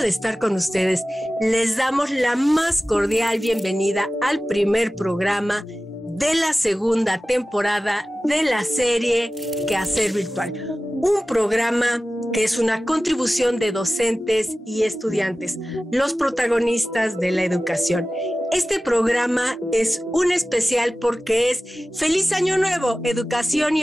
De estar con ustedes. Les damos la más cordial bienvenida al primer programa de la segunda temporada de la serie Quehacer Virtual. Un programa que es una contribución de docentes y estudiantes, los protagonistas de la educación. Este programa es un especial porque es Feliz Año Nuevo, Educación y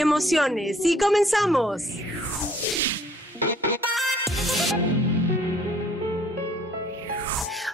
Emociones. Y comenzamos.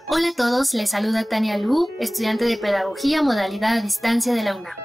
Hola a todos, les saluda Tania Lu, estudiante de Pedagogía Modalidad a Distancia de la UNAM.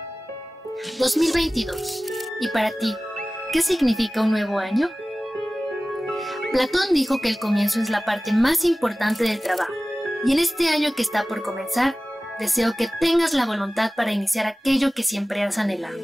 2022. ¿Y para ti, qué significa un nuevo año? Platón dijo que el comienzo es la parte más importante del trabajo, y en este año que está por comenzar, deseo que tengas la voluntad para iniciar aquello que siempre has anhelado.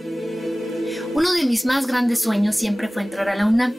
Uno de mis más grandes sueños siempre fue entrar a la UNAM.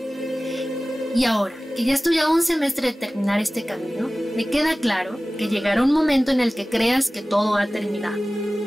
Y ahora, que ya estoy a un semestre de terminar este camino, me queda claro que llegará un momento en el que creas que todo ha terminado.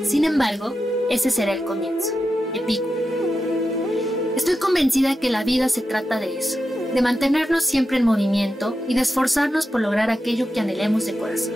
Sin embargo, ese será el comienzo. Épico. Estoy convencida que la vida se trata de eso, de mantenernos siempre en movimiento y de esforzarnos por lograr aquello que anhelemos de corazón.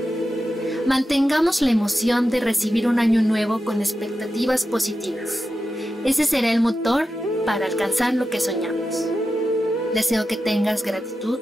Mantengamos la emoción de recibir un año nuevo con expectativas positivas. Ese será el motor para alcanzar lo que soñamos. Deseo que tengas gratitud,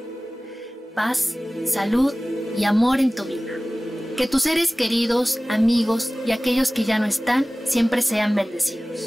paz, salud y amor en tu vida. Que tus seres queridos, amigos y aquellos que ya no están siempre sean bendecidos.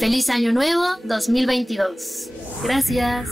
Feliz Año Nuevo 2022. Gracias.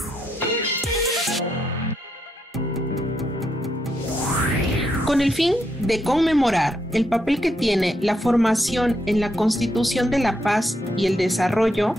Con el fin de conmemorar el papel que tiene la formación en la Constitución de la Paz y el Desarrollo,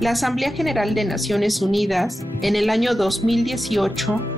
la Asamblea General de Naciones Unidas en el año 2018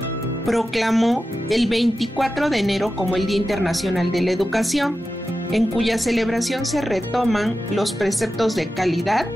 proclamó el 24 de enero como el Día Internacional de la Educación, en cuya celebración se retoman los preceptos de calidad,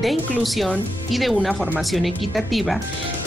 de inclusión y de una formación equitativa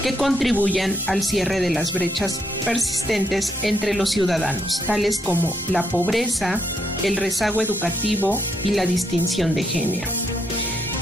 que contribuyan al cierre de las brechas persistentes entre los ciudadanos, tales como la pobreza, el rezago educativo y la distinción de género.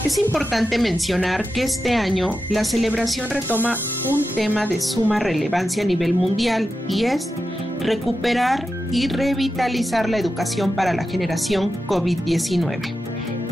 Es importante mencionar que este año la celebración retoma un tema de suma relevancia a nivel mundial y es recuperar y revitalizar la educación para la generación COVID-19.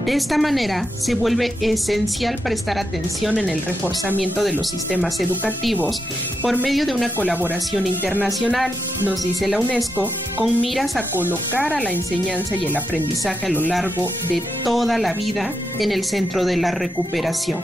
De esta manera, se vuelve esencial prestar atención en el reforzamiento de los sistemas educativos por medio de una colaboración internacional, nos dice la UNESCO, con miras a colocar a la enseñanza y el aprendizaje a lo largo de toda la vida en el centro de la recuperación.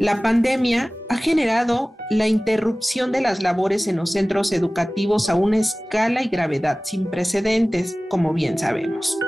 La pandemia ha generado la interrupción de las labores en los centros educativos a una escala y gravedad sin precedentes, como bien sabemos.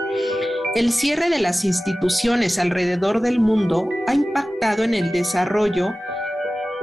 El cierre de las instituciones alrededor del mundo ha impactado en el desarrollo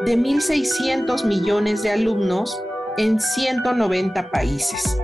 de 1.600 millones de alumnos en 190 países,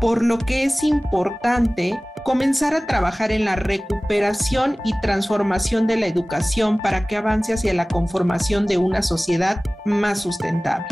por lo que es importante comenzar a trabajar en la recuperación y transformación de la educación para que avance hacia la conformación de una sociedad más sustentable.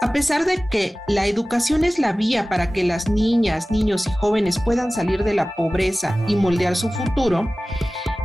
A pesar de que la educación es la vía para que las niñas, niños y jóvenes puedan salir de la pobreza y moldear su futuro,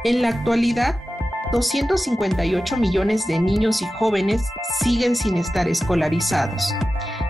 en la actualidad 258 millones de niños y jóvenes siguen sin estar escolarizados.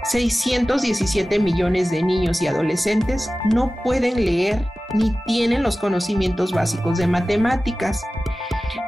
617 millones de niños y adolescentes no pueden leer ni tienen los conocimientos básicos de matemáticas.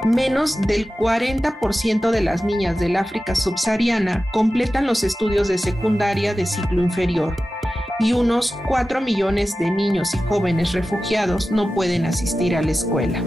Menos del 40% de las niñas del África subsahariana completan los estudios de secundaria de ciclo inferior y unos 4 millones de niños y jóvenes refugiados no pueden asistir a la escuela.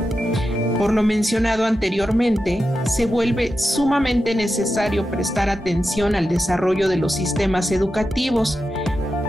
Por lo mencionado anteriormente, se vuelve sumamente necesario prestar atención al desarrollo de los sistemas educativos,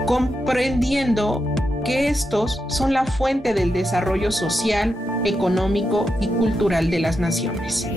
comprendiendo que estos son la fuente del desarrollo social, económico y cultural de las naciones.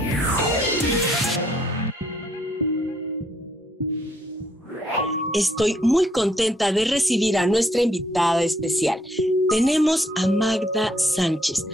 Estoy muy contenta de recibir a nuestra invitada especial. Tenemos a Magda Sánchez,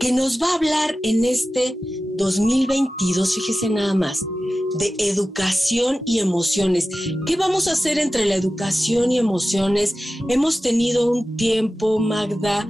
que nos va a hablar en este 2022, fíjese nada más, de educación y emociones. ¿Qué vamos a hacer entre la educación y emociones? Hemos tenido un tiempo, Magda,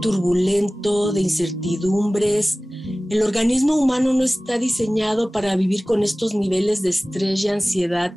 turbulento, de incertidumbres. El organismo humano no está diseñado para vivir con estos niveles de estrés y ansiedad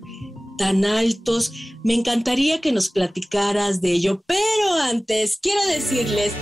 tan altos. Me encantaría que nos platicaras de ello, pero antes quiero decirles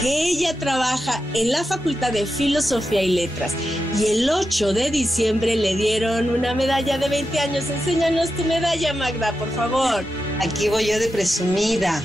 que ella trabaja en la Facultad de Filosofía y Letras y el 8 de diciembre le dieron una medalla de 20 años. Enséñanos tu medalla, Magda, por favor. Aquí voy yo de presumida.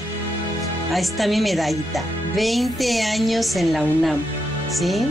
Ahí está mi medallita. 20 años en la UNAM, ¿sí?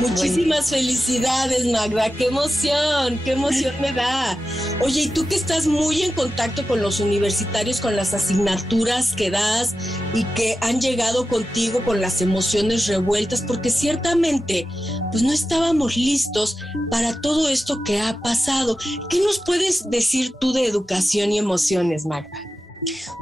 Muchísimas felicidades, Magda. Qué emoción, qué emoción me da. Oye, y tú que estás muy en contacto con los universitarios, con las asignaturas que das y que han llegado contigo con las emociones revueltas, porque ciertamente, pues no estábamos listos para todo esto que ha pasado. ¿Qué nos puedes decir tú de educación y emociones, Magda?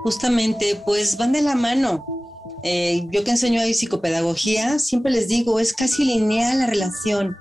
Justamente, pues van de la mano eh, yo que enseño ahí psicopedagogía, siempre les digo, es casi lineal la relación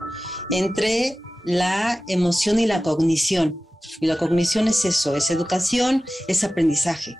entre la emoción y la cognición. Y la cognición es eso, es educación, es aprendizaje.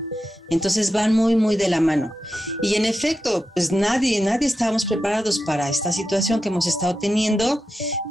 Entonces van muy, muy de la mano. Y en efecto, pues nadie, nadie estábamos preparados para esta situación que hemos estado teniendo,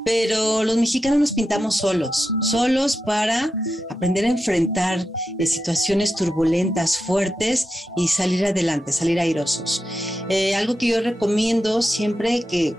pero los mexicanos nos pintamos solos, solos para aprender a enfrentar eh, situaciones turbulentas, fuertes y salir adelante, salir airosos. Eh, algo que yo recomiendo siempre que,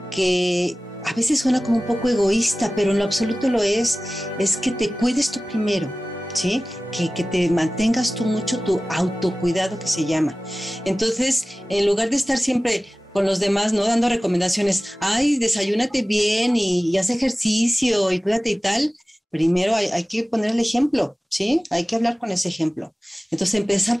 que a veces suena como un poco egoísta, pero en lo absoluto lo es, es que te cuides tú primero ¿sí? Que, que, te mantengas tú mucho tu autocuidado que se llama. Entonces, en lugar de estar siempre con los demás, ¿no? Dando recomendaciones, ay, desayúnate bien y, y haz ejercicio y cuídate y tal, primero hay, hay, que poner el ejemplo, ¿sí? Hay que hablar con ese ejemplo. Entonces, empezar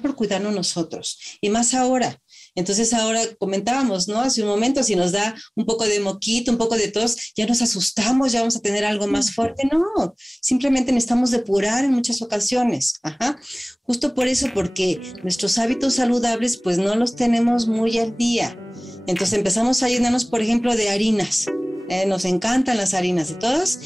por cuidarnos nosotros. Y más ahora, entonces ahora comentábamos, ¿no? Hace un momento, si nos da un poco de moquito, un poco de tos, ya nos asustamos, ya vamos a tener algo más fuerte. No, simplemente necesitamos depurar en muchas ocasiones. Ajá. Justo por eso, porque nuestros hábitos saludables, pues no los tenemos muy al día. Entonces empezamos a llenarnos, por ejemplo, de harinas. Eh, nos encantan las harinas de todas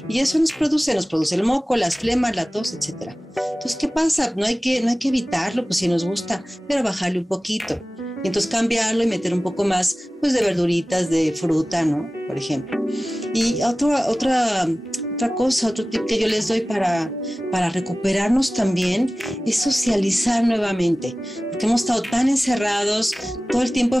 y eso nos produce, nos produce el moco, las flemas, la tos, etc. Entonces, ¿qué pasa? No hay que, no hay que evitarlo, pues si nos gusta, pero bajarle un poquito. Y entonces cambiarlo y meter un poco más pues de verduritas, de fruta, ¿no? Por ejemplo. Y otra, otra, otra cosa, otro tip que yo les doy para, para recuperarnos también es socializar nuevamente, porque hemos estado tan encerrados todo el tiempo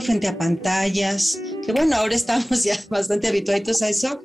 frente a pantallas, que bueno, ahora estamos ya bastante habituados a eso,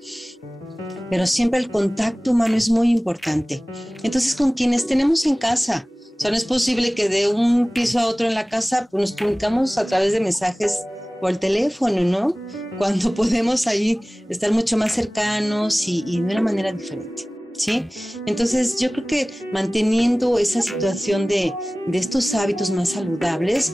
pero siempre el contacto humano es muy importante. Entonces, con quienes tenemos en casa, o sea, no es posible que de un piso a otro en la casa pues nos comunicamos a través de mensajes por el teléfono, ¿no? Cuando podemos ahí estar mucho más cercanos y, y de una manera diferente. ¿Sí? Entonces yo creo que manteniendo esa situación de, de estos hábitos más saludables,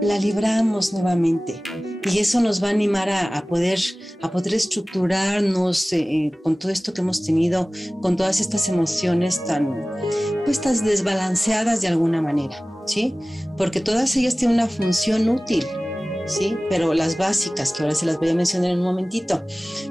la libramos nuevamente y eso nos va a animar a, poder, a poder estructurarnos eh, con todo esto que hemos tenido, con todas estas emociones tan, pues, desbalanceadas de alguna manera, ¿sí? Porque todas ellas tienen una función útil, ¿sí? Pero las básicas, que ahora se las voy a mencionar en un momentito,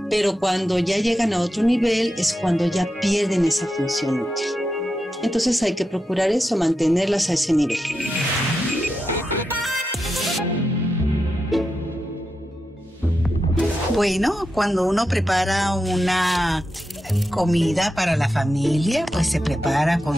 pero cuando ya llegan a otro nivel es cuando ya pierden esa función útil. Entonces hay que procurar eso, mantenerlas a ese nivel. Bueno, cuando uno prepara una comida para la familia, pues se prepara con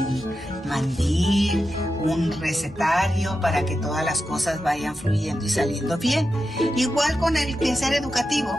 mandil, un recetario para que todas las cosas vayan fluyendo y saliendo bien. Igual con el quehacer educativo.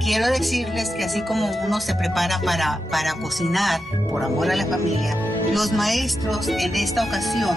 Quiero decirles que así como uno se prepara para, para cocinar por amor a la familia, los maestros en esta ocasión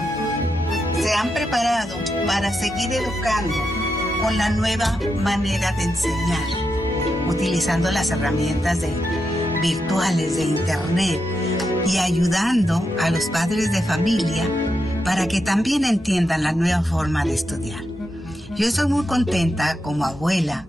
se han preparado para seguir educando con la nueva manera de enseñar utilizando las herramientas virtuales de Internet y ayudando a los padres de familia para que también entiendan la nueva forma de estudiar. Yo estoy muy contenta como abuela,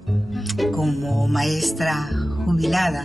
como maestra jubilada,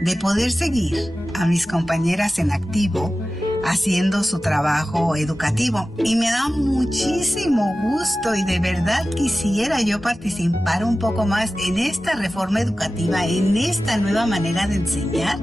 de poder seguir a mis compañeras en activo haciendo su trabajo educativo. Y me da muchísimo gusto y de verdad quisiera yo participar un poco más en esta reforma educativa, en esta nueva manera de enseñar.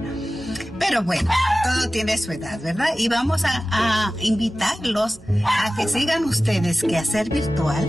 Pero bueno, todo tiene su edad, ¿verdad? Y vamos a, a invitarlos a que sigan ustedes que hacer virtual,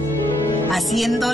haciendo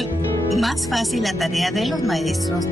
más fácil la tarea de los maestros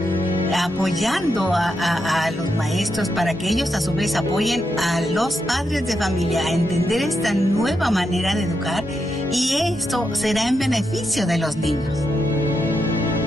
apoyando a, los maestros para que ellos a su vez apoyen a los padres de familia a entender esta nueva manera de educar y esto será en beneficio de los niños.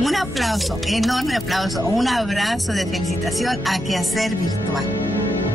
Un aplauso, enorme aplauso, un abrazo de felicitación a Quehacer Virtual,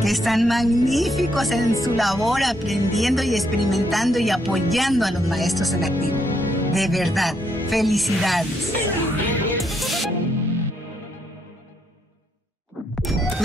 que están magníficos en su labor aprendiendo y experimentando y apoyando a los maestros en activo. De verdad, felicidades.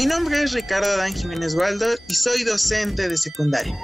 Mi nombre es Ricardo Adán Jiménez Waldo y soy docente de secundaria.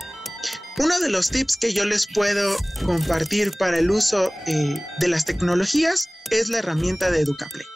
Uno de los tips que yo les puedo compartir para el uso eh, de las tecnologías es la herramienta de EducaPlay.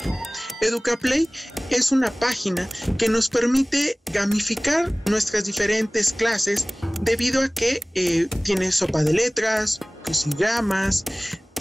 EducaPlay es una página que nos permite gamificar nuestras diferentes clases debido a que eh, tiene sopa de letras, crucigramas,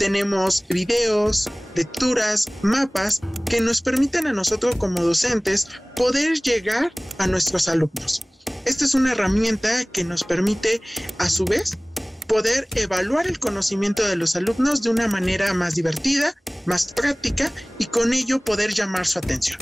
tenemos videos, lecturas, mapas que nos permiten a nosotros como docentes poder llegar a nuestros alumnos. Esta es una herramienta que nos permite a su vez poder evaluar el conocimiento de los alumnos de una manera más divertida, más práctica y con ello poder llamar su atención.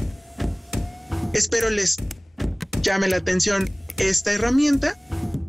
Espero les llame la atención esta herramienta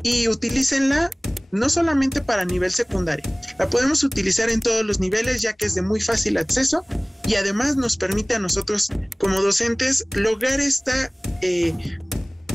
y utilícenla no solamente para nivel secundario, la podemos utilizar en todos los niveles ya que es de muy fácil acceso y además nos permite a nosotros como docentes lograr esta eh,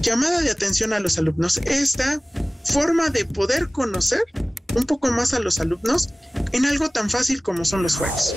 llamada de atención a los alumnos, esta forma de poder conocer un poco más a los alumnos en algo tan fácil como son los juegos.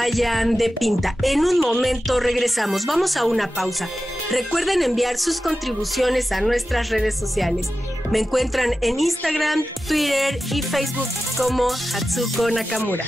Vayan de pinta. En un momento regresamos. Vamos a una pausa. Recuerden enviar sus contribuciones a nuestras redes sociales. Me encuentran en Instagram, Twitter y Facebook como Hatsuko Nakamura.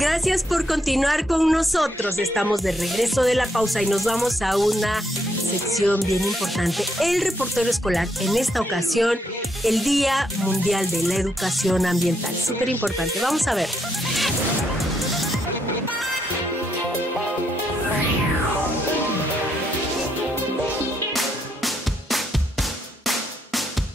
Gracias por continuar con nosotros. Estamos de regreso de la pausa y nos vamos a una sección bien importante, el reportero escolar. En esta ocasión, el Día Mundial de la Educación Ambiental. Súper importante. Vamos a ver.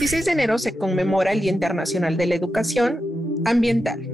26 de enero se conmemora el Día Internacional de la Educación Ambiental.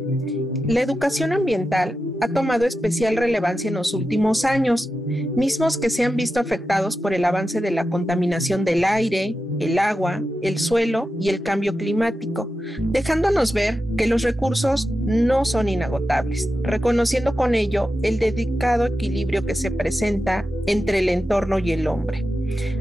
La educación ambiental ha tomado especial relevancia en los últimos años, mismos que se han visto afectados por el avance de la contaminación del aire, el agua, el suelo y el cambio climático, dejándonos ver que los recursos no son inagotables, reconociendo con ello el dedicado equilibrio que se presenta entre el entorno y el hombre.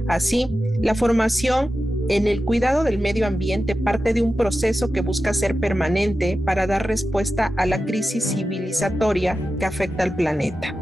Así, la formación en el cuidado del medio ambiente parte de un proceso que busca ser permanente para dar respuesta a la crisis civilizatoria que afecta al planeta.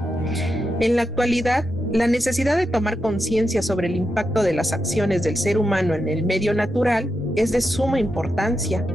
En la actualidad, la necesidad de tomar conciencia sobre el impacto de las acciones del ser humano en el medio natural es de suma importancia.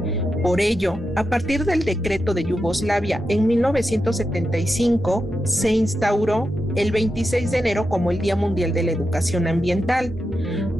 Por ello, a partir del decreto de Yugoslavia en 1975, se instauró el 26 de enero como el Día Mundial de la Educación Ambiental,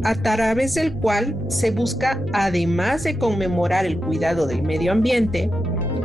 a través del cual se busca, además de conmemorar el cuidado del medio ambiente,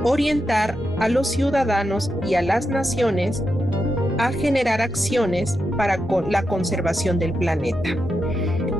orientar a los ciudadanos y a las naciones a generar acciones para la conservación del planeta.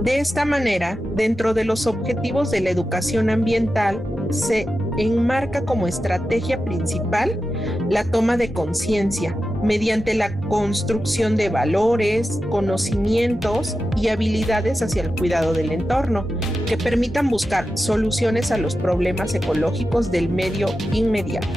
De esta manera, dentro de los objetivos de la educación ambiental, se enmarca como estrategia principal la toma de conciencia mediante la construcción de valores, conocimientos y habilidades hacia el cuidado del entorno que permitan buscar soluciones a los problemas ecológicos del medio inmediato.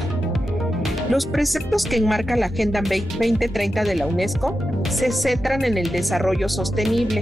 Los preceptos que enmarca la Agenda 2030 de la UNESCO se centran en el desarrollo sostenible,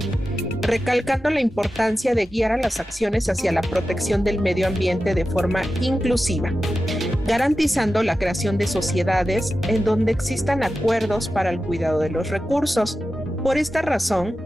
recalcando la importancia de guiar a las acciones hacia la protección del medio ambiente de forma inclusiva, garantizando la creación de sociedades en donde existan acuerdos para el cuidado de los recursos. Por esta razón,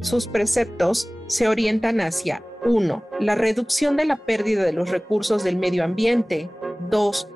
sus preceptos se orientan hacia 1. La reducción de la pérdida de los recursos del medio ambiente. 2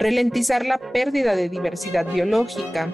ralentizar la pérdida de diversidad biológica.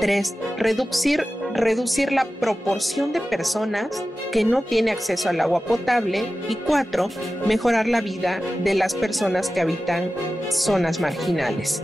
3. Reducir, reducir la proporción de personas que no tiene acceso al agua potable. Y 4. Mejorar la vida de las personas que habitan zonas marginales.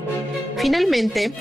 Finalmente,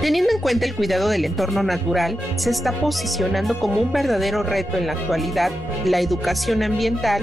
teniendo en cuenta el cuidado del entorno natural, se está posicionando como un verdadero reto en la actualidad la educación ambiental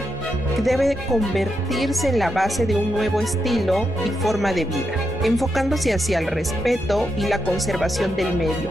que debe convertirse en la base de un nuevo estilo y forma de vida, enfocándose hacia el respeto y la conservación del medio,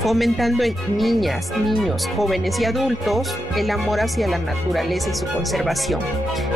fomentando en niñas, niños, jóvenes y adultos el amor hacia la naturaleza y su conservación,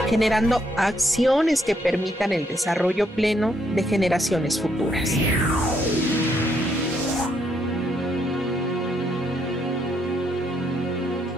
generando acciones que permitan el desarrollo pleno de generaciones futuras.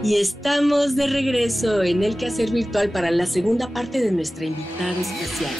Y estamos de regreso en el quehacer virtual para la segunda parte de nuestra invitada especial.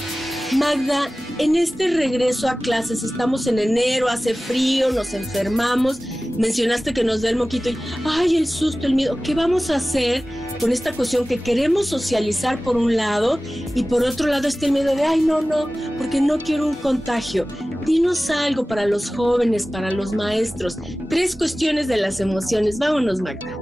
Magda, en este regreso a clases, estamos en enero, hace frío, nos enfermamos, mencionaste que nos da el moquito y, ay, el susto, el miedo, ¿qué vamos a hacer con esta cuestión que queremos socializar por un lado y por otro lado está el miedo de, ay, no, no, porque no quiero un contagio? Dinos algo para los jóvenes, para los maestros, tres cuestiones de las emociones. Vámonos, Magda.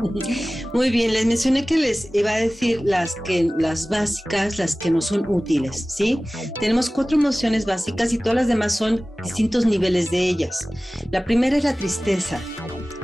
Muy bien, les mencioné que les iba a decir las que las básicas, las que no son útiles, ¿sí? Tenemos cuatro emociones básicas y todas las demás son distintos niveles de ellas. La primera es la tristeza.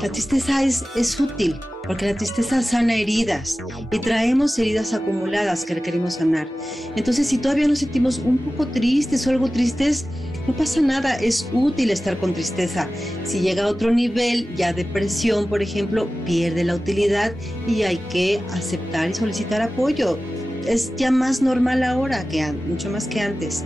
La tristeza es, es útil porque la tristeza sana heridas y traemos heridas acumuladas que requerimos sanar. Entonces, si todavía nos sentimos un poco tristes o algo tristes, no pasa nada, es útil estar con tristeza. Si llega a otro nivel, ya depresión, por ejemplo, pierde la utilidad y hay que aceptar y solicitar apoyo. Es ya más normal ahora que mucho más que antes.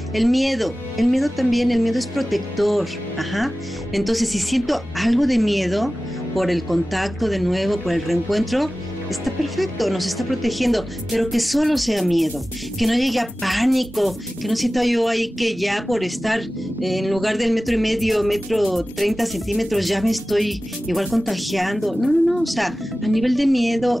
El miedo, el miedo también, el miedo es protector. Ajá. Entonces, si siento algo de miedo por el contacto de nuevo, por el reencuentro, está perfecto, nos está protegiendo, pero que solo sea miedo, que no llegue a pánico, que no sienta yo ahí que ya por estar en lugar del metro y medio, metro 30 centímetros, ya me estoy igual contagiando. No, no, no, o sea, a nivel de miedo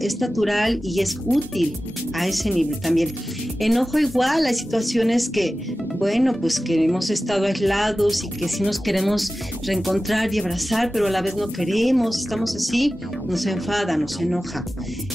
es natural y es útil a ese nivel también. Enojo igual, hay situaciones que, bueno, pues que hemos estado aislados y que sí nos queremos reencontrar y abrazar, pero a la vez no queremos, estamos así, nos enfada, nos enoja.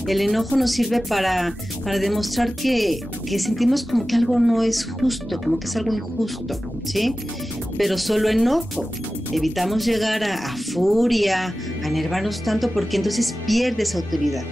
El enojo nos sirve para, para demostrar que, que sentimos como que algo no es justo, como que es algo injusto, ¿sí? Pero solo enojo. Evitamos llegar a, a furia, a enervarnos tanto, porque entonces pierde esa autoridad.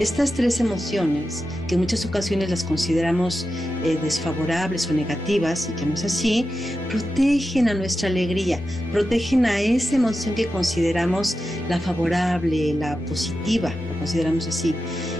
Estas tres emociones, que en muchas ocasiones las consideramos eh, desfavorables o negativas, y que no es así, protegen a nuestra alegría, protegen a esa emoción que consideramos la favorable, la positiva, la consideramos así.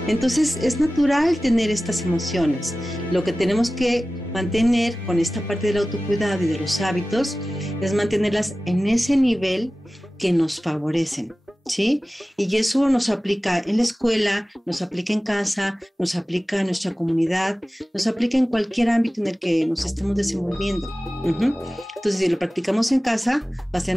Entonces es natural tener estas emociones. Lo que tenemos que mantener con esta parte del autocuidado y de los hábitos es mantenerlas en ese nivel que nos favorecen. ¿Sí? Y eso nos aplica en la escuela, nos aplica en casa, nos aplica en nuestra comunidad, nos aplica en cualquier ámbito en el que nos estemos desenvolviendo. Entonces, si lo practicamos en casa, va a ser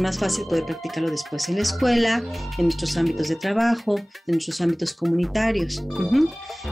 más fácil poder practicarlo después en la escuela, en nuestros ámbitos de trabajo, en nuestros ámbitos comunitarios.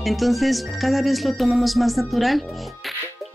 Entonces, cada vez lo tomamos más natural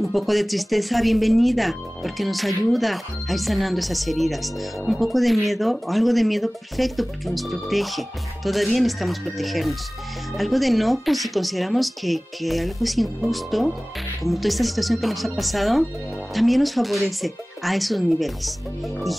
Un poco de tristeza, bienvenida, porque nos ayuda a ir sanando esas heridas. Un poco de miedo, o algo de miedo, perfecto, porque nos protege. Todavía necesitamos protegernos. Algo de no, pues si consideramos que, que algo es injusto, como toda esta situación que nos ha pasado, también nos favorece a esos niveles.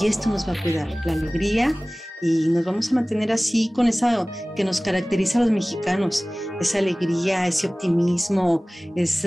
Y esto nos va a cuidar la alegría y nos vamos a mantener así con esa que nos caracteriza a los mexicanos, esa alegría, ese optimismo, esos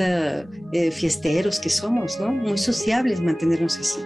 eh, fiesteros que somos, ¿no? Muy sociables mantenernos así.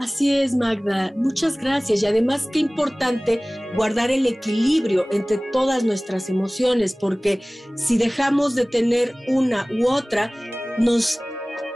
Así es, Magda. Muchas gracias. Y además, qué importante guardar el equilibrio entre todas nuestras emociones, porque si dejamos de tener una u otra, nos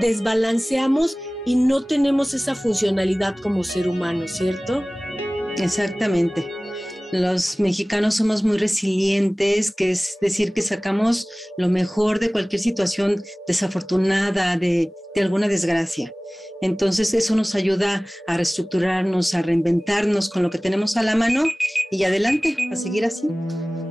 desbalanceamos y no tenemos esa funcionalidad como ser humano, ¿cierto? Exactamente. Los mexicanos somos muy resilientes, que es decir, que sacamos lo mejor de cualquier situación desafortunada, de, alguna desgracia. Entonces eso nos ayuda a reestructurarnos, a reinventarnos con lo que tenemos a la mano y adelante, a seguir así.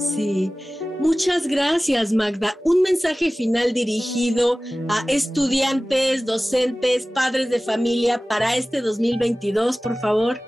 Sí, muchas gracias Magda. Un mensaje final dirigido a estudiantes, docentes, padres de familia para este 2022, por favor.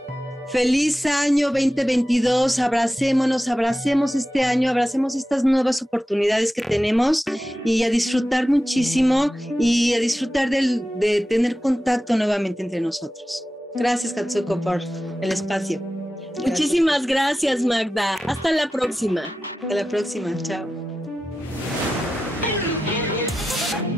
Feliz año 2022, abracémonos, abracemos este año, abracemos estas nuevas oportunidades que tenemos y a disfrutar muchísimo y a disfrutar de tener contacto nuevamente entre nosotros. Gracias Katsuko por el espacio. Muchísimas gracias Magda. Hasta la próxima. Hasta la próxima. Chao.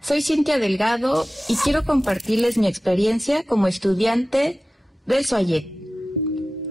Soy Cintia Delgado y quiero compartirles mi experiencia como estudiante del Soyet.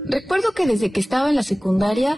Recuerdo que desde que estaba en la secundaria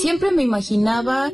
siempre me imaginaba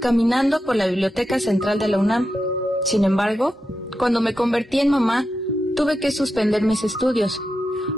caminando por la biblioteca central de la UNAM. Sin embargo, cuando me convertí en mamá, tuve que suspender mis estudios,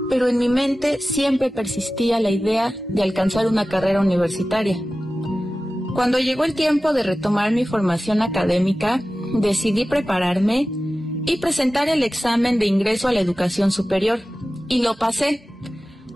pero en mi mente siempre persistía la idea de alcanzar una carrera universitaria. Cuando llegó el tiempo de retomar mi formación académica, decidí prepararme y presentar el examen de ingreso a la educación superior. Y lo pasé.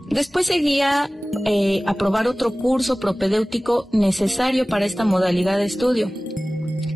Después seguía eh, a probar otro curso propedéutico necesario para esta modalidad de estudio.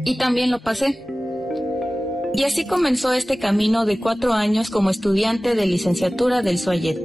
Y también lo pasé. Y así comenzó este camino de cuatro años como estudiante de licenciatura del SUAYED.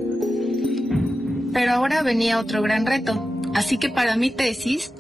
Pero ahora venía otro gran reto. Así que para mi tesis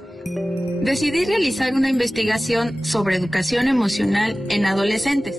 decidí realizar una investigación sobre educación emocional en adolescentes.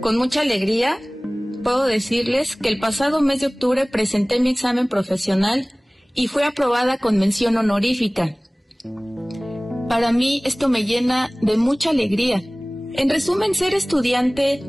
Con mucha alegría, puedo decirles que el pasado mes de octubre presenté mi examen profesional y fue aprobada con mención honorífica. Para mí esto me llena de mucha alegría. En resumen, ser estudiante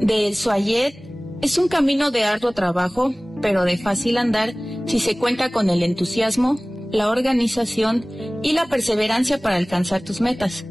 de Suayet es un camino de arduo trabajo, pero de fácil andar si se cuenta con el entusiasmo, la organización y la perseverancia para alcanzar tus metas.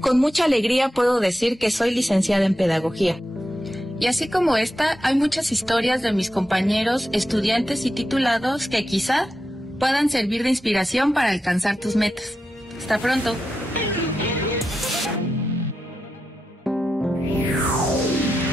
Con mucha alegría puedo decir que soy licenciada en pedagogía. Y así como esta, hay muchas historias de mis compañeros, estudiantes y titulados que quizá puedan servir de inspiración para alcanzar tus metas. Hasta pronto.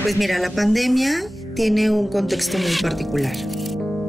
Pues mira, la pandemia tiene un contexto muy particular.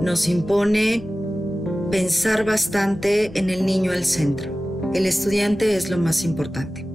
Nos impone pensar bastante en el niño al centro. El estudiante es lo más importante.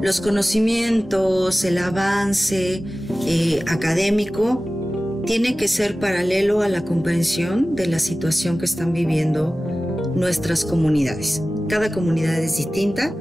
Los conocimientos, el avance eh, académico tiene que ser paralelo a la comprensión de la situación que están viviendo nuestras comunidades. Cada comunidad es distinta,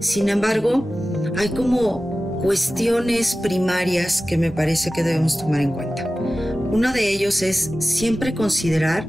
sin embargo, hay como cuestiones primarias que me parece que debemos tomar en cuenta. Uno de ellos es siempre considerar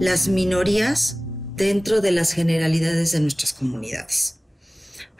las minorías dentro de las generalidades de nuestras comunidades.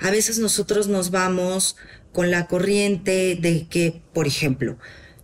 A veces nosotros nos vamos con la corriente de que, por ejemplo,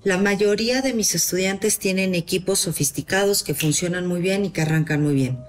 la mayoría de mis estudiantes tienen equipos sofisticados que funcionan muy bien y que arrancan muy bien.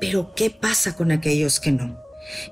Pero ¿qué pasa con aquellos que no?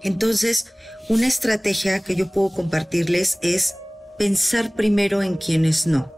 Entonces, una estrategia que yo puedo compartirles es pensar primero en quienes no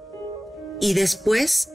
y después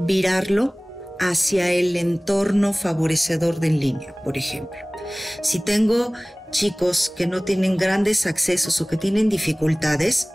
virarlo hacia el entorno favorecedor de en línea, por ejemplo. Si tengo chicos que no tienen grandes accesos o que tienen dificultades,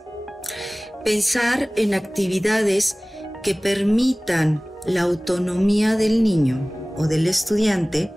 pensar en actividades que permitan la autonomía del niño o del estudiante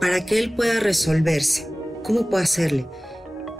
para que él pueda resolverse. ¿Cómo puedo hacerle?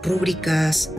Rúbricas,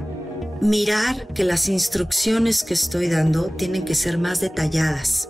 mirar que las instrucciones que estoy dando tienen que ser más detalladas,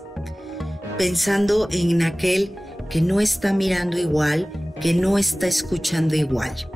pensando en aquel que no está mirando igual, que no está escuchando igual.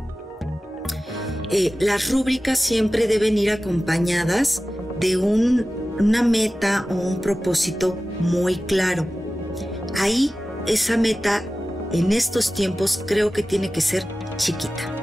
Eh, las rúbricas siempre deben ir acompañadas de una meta o un propósito muy claro. Ahí esa meta en estos tiempos creo que tiene que ser chiquita.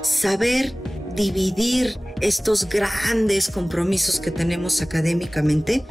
Saber dividir estos grandes compromisos que tenemos académicamente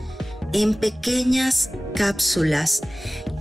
en pequeñas cápsulas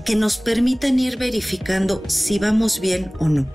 que nos permitan ir verificando si vamos bien o no.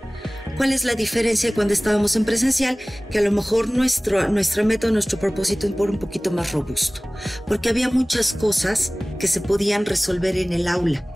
¿Cuál es la diferencia cuando estábamos en presencial? Que a lo mejor nuestro, nuestra meta, nuestro propósito era un poquito más robusto, porque había muchas cosas que se podían resolver en el aula.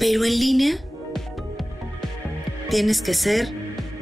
Pero en línea tienes que ser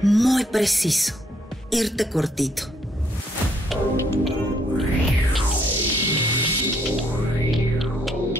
muy preciso, irte cortito.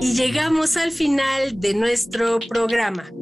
Y llegamos al final de nuestro programa.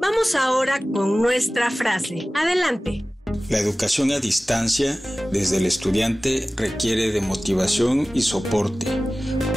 Vamos ahora con nuestra frase. Adelante. La educación a distancia desde el estudiante requiere de motivación y soporte.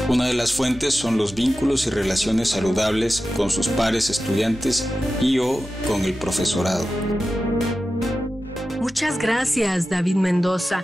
Una de las fuentes son los vínculos y relaciones saludables con sus pares estudiantes y o con el profesorado. Muchas gracias, David Mendoza.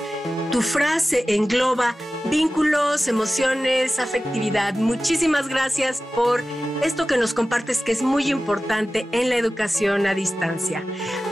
Tu frase engloba vínculos, emociones, afectividad. Muchísimas gracias por esto que nos compartes que es muy importante en la educación a distancia.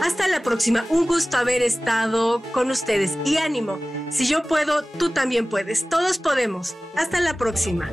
Hasta la próxima. Un gusto haber estado con ustedes y ánimo. Si yo puedo, tú también puedes. Todos podemos. Hasta la próxima.